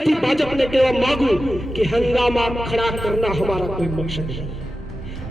અહીંયાથી ભાજપને કહેવા માંગુ કે હંગામા ખડા કરના હમારા કોઈ મકસદ નહીં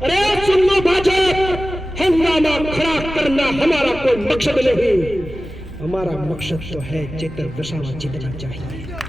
અરે સુન લો ભાજપ हंगामा खड़ा करना हमारा कोई मकसद नहीं हमारा मकसद तो है चेतर वसावा जीतना चाहिए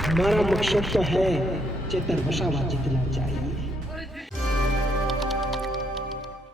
हमारा मकसद तो है चेतर वसावा जीतना चाहिए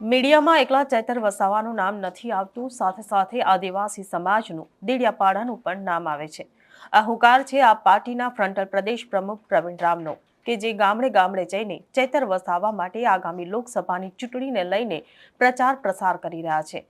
મીડિયામાં એકલા ચૈતર વસાવાનું નામ નથી આવતું સાથે સાથે આદિવાસી સમાજનું દેડિયાપાડાનું પણ નામ આવે છે આ હુકાર છે આ પાર્ટીના ફ્રન્ટલ પ્રદેશ પ્રમુખ પ્રવીણ રામનો, કે જે ગામડે ગામડે જઈને ચેતર વસાવા માટે આગામી લોકસભાની ચૂંટણીને લઈને પ્રચાર પ્રસાર કરી રહ્યા છે.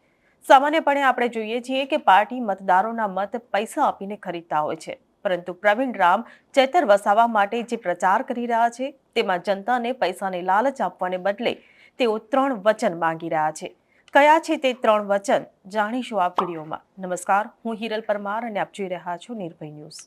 સામાન્યપણે આપણે જોઈએ છીએ કે પાર્ટી મતદારોના મત પૈસા આપીને ખરીદતા હોય છે, પરંતુ પ્રવીણ રામ ચેતર વસાવા માટે જે પ્રચાર કરી રહ્યા છે, તેમાં જનતાને પૈસાની લાલચ આપવાને બદલે તેઓ ત્રણ વચન માંગી રહ્યા છે. કયા છે તે ત્રણ વચન જાણીશું આ વિડીયોમાં. નમસ્કાર, હું હિરલ પરમાર અને આપ જોઈ રહ્યા છો નિર્ભય ન્યૂઝ.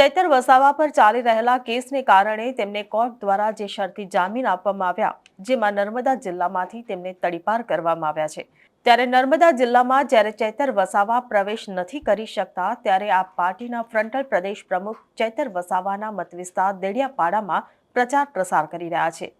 ચૈતર વસાવા પર ચાલી રહેલા કેસને કારણે તેમને કોર્ટ દ્વારા જે શરતી જામીન આપવામાં આવ્યા, જેમાં નર્મદા જિલ્લામાંથી તેમને તડીપાર કરવામાં આવ્યા છે. ત્યારે નર્મદા જિલ્લામાં જ્યારે ચૈતર વસાવા પ્રવેશ નથી કરી શકતા, ત્યારે આ પાર્ટીના ફ્રન્ટલ પ્રદેશ પ્રમુખ ચૈતર વસાવાના મતવિસ્તાર દેડિયાપાડામાં પ્રચાર પ્રસાર કરી રહ્યા છે.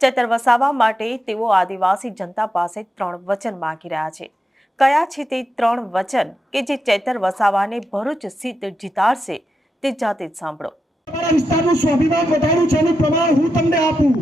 ચૈતર વસાવવા માટે તેઓ આદિવાસી જનતા પાસે ત્રણ વચન માગી રહ્યા છે. કયા છે તે ત્રણ વચન કે જે ચેતર વસાવાને ભરૂચ સીટ જીતાડશે તે જાતે જ સાંભળો. તમારા વિસ્તારનું સ્વાભિમાન વધાર્યું છે એનું પ્રમાણ હું તમને આપું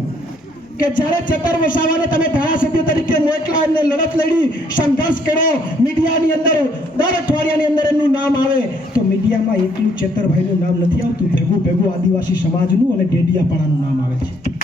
કે જ્યારે ચેતર વસાવાને તમે ધારાસભ્ય તરીકે મોકલા એમને લડત લડી, સંઘર્ષ કર્યો, મીડિયાની અંદર, દર અઠવાડિયાની અંદર એમનું નામ આવે, તો મીડિયામાં એકલું ચેતરભાઈનું નામ નથી આવતું. ભેગું ભેગું આદિવાસી સમાજનું અને ડેડિયાપાડાનું નામ આવે છે.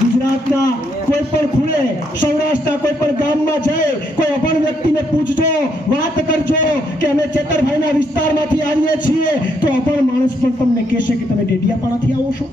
ગુજરાતના કોઈ પણ ખૂણે, સૌરાષ્ટ્રના કોઈ પણ ગામમાં જઈ કોઈ અભણ વ્યક્તિને પૂછજો, વાત કરજો કે અમે ચેતરભાઈના વિસ્તારમાંથી આવીએ છીએ, તો અભણ માણસ પણ તમને કહેશે કે તમે ડેડિયાપાડાથી આવો છો.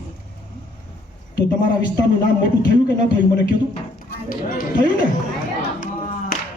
તો તમારા વિસ્તારનું નામ મોટું થયું કે ન થયું, મને કીધું થયું ને?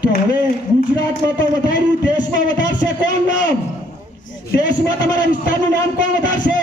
તો હવે ગુજરાતમાં તો વધાર્યું, દેશમાં વધારશે કોણ નામ? દેશમાં તમારા વિસ્તારનું નામ કોણ વધારશે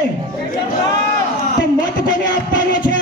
તો મત કોને આપવાનો છે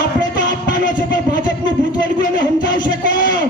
આપણે તો આપવાનો છે પણ ભાજપનું ભૂત વર્ગું એને સમજાવશે કોણ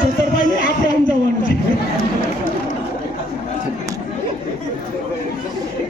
ચેતરભાઈને આપણે સમજાવવાનું છે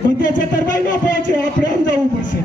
બધે ચેતરભાઈ ન પહોંચે, આપણે સમજાવવું પડશે.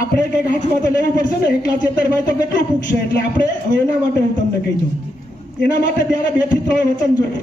આપણે કંઈક હાથમાં તો લેવું પડશે ને, એકલા ચેતરભાઈ તો કેટલું પૂછશે? એટલે આપણે એના માટે હું તમને કહી દઉં. એના માટે ત્યારે બેથી ત્રણ વચન જોઈએ.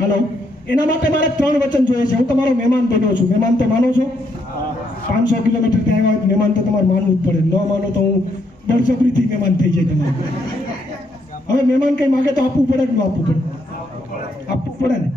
હલો? એના માટે મારે ત્રણ વચન જોઈએ છે. હું તમારો મહેમાન બન્યો છું. મહેમાન તો માનો છો? પાંચસો કિલોમીટર ત્યાં આવ્યા મહેમાન તો તમારે માનવું જ પડે. ન માનો તો હું બળજબરીથી મહેમાન થઈ જાય તમારે હવે મહેમાન કઈ માગે તો આપવું પડે કે ન આપવું પડે? આપવું પડે ને?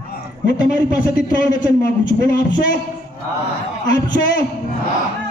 હું તમારી પાસેથી ત્રણ વચન માંગુ છું. બોલો, આપશો? આપશો?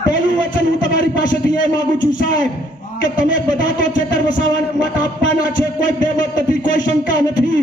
પહેલું વચન હું તમારી પાસેથી એ માંગુ છું, સાહેબ, કે તમે બધા તો ચેતર વસાવાને મત આપવાના છે, કોઈ બેમત નથી, કોઈ શંકા નથી.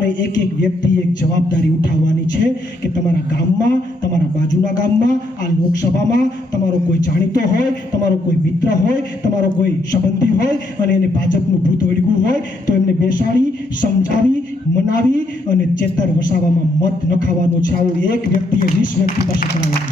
તમારે એક એક વ્યક્તિ એક જવાબદારી ઉઠાવવાની છે કે તમારા ગામમાં, તમારા બાજુના ગામમાં, આ લોકસભામાં તમારો કોઈ જાણીતો હોય, તમારો કોઈ મિત્ર હોય, તમારો કોઈ સંબંધી હોય અને એને ભાજપનું ભૂત વળગું હોય, તો એમને બેસાડી, સમજાવી, મનાવી અને ચેતર વસાવવામાં મત નખાવાનો છે. આવું એક વ્યક્તિએ વીસ વ્યક્તિ પાસે કરાવવાનું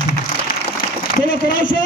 છે. કરાવશો?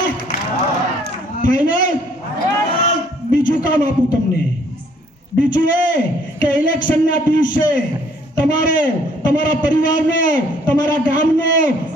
બીજું કામ આપું તમને. બીજું એ કે ઇલેક્શનના દિવસે તમારો, તમારા પરિવારનો, તમારા ગામનો,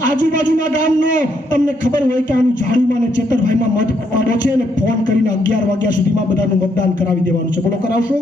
આજુબાજુના ગામનો તમને ખબર હોય કે આનું ઝાડુમાં ને ચેતરભાઈમાં મત પડવાનો છે અને ફોન કરીને અગિયાર વાગ્યા સુધીમાં બધાનું મતદાન કરાવી દેવાનું છે. બોલો, કરાવશો?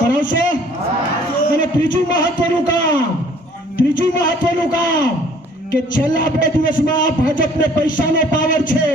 કરાવશો? અને ત્રીજું મહત્વનું કામ, ત્રીજું મહત્વનું કામ કે છેલ્લા બે દિવસમાં ભાજપને પૈસાનો પાવર છે,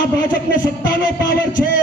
આ ભાજપને સત્તાનો પાવર છે.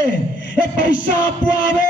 એ પૈસા આપવા આવે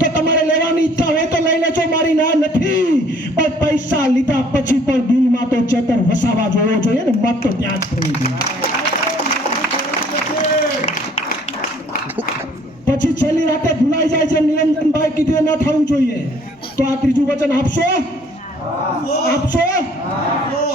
તો તમારે લેવાની ઈચ્છા હોય તો લઈ લેજો મારી ના નથી પણ પૈસા લીધા પછી પણ દિલમાં તો ચેતર વસાવા જોવો જોઈએ ને, મત તો ત્યાં જ થવી જોઈએ. પછી છેલ્લી રાતે ભૂલાઈ જાય છે, નિરંજનભાઈ કીધું ન થવું જોઈએ. તો આ ત્રીજું વચન આપશો? આપશો?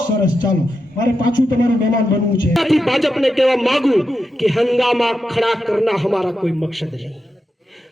સરસ, ચાલો. મારે પાછું તમારું મહેમાન બનવું છે. ભાજપને કહેવા માંગુ કે હંગામા ખડા કરના હમારા કોઈ મકસદ નહીં.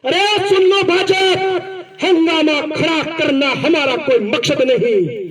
અરે સુન લો ભાજપ, હંગામા ખડા કરના હમારા કોઈ મકસદ નહીં.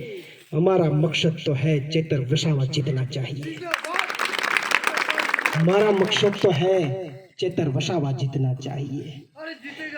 हमारा मकसद तो है चेतर वसावा जीतना चाहिए। हमारा मकसद तो है चेतर वसावा जीतना चाहिए।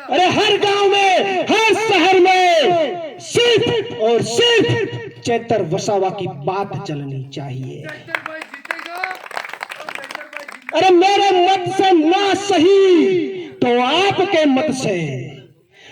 अरे हर गाँव में, हर शहर में सिर्फ़ और सिर्फ़ चेतर वसावा की बात चलनी चाहिए। अरे मेरे मत से ना सही तो आपके मत से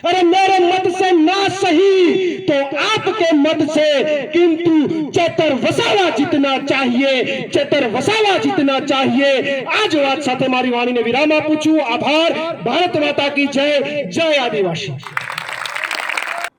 अरे मेरे मत से ना सही तो आपके मत से किंतु चेतर वसावा जीतना चाहिए चेतर वसावा जीतना चाहिए आज વાત સાથે મારી વાણીને વિરામ આપું છું આભાર ભારત માતા કી જય જય આદિવાસી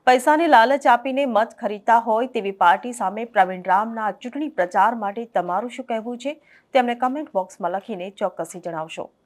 પૈસાની લાલચ આપીને મત ખરીદતા હોય તેવી પાર્ટી સામે પ્રવીણ રામના ચૂંટણી પ્રચાર માટે તમારું શું કહેવું છે તેમને કમેન્ટ બોક્સમાં લખીને ચોક્કસથી જણાવશો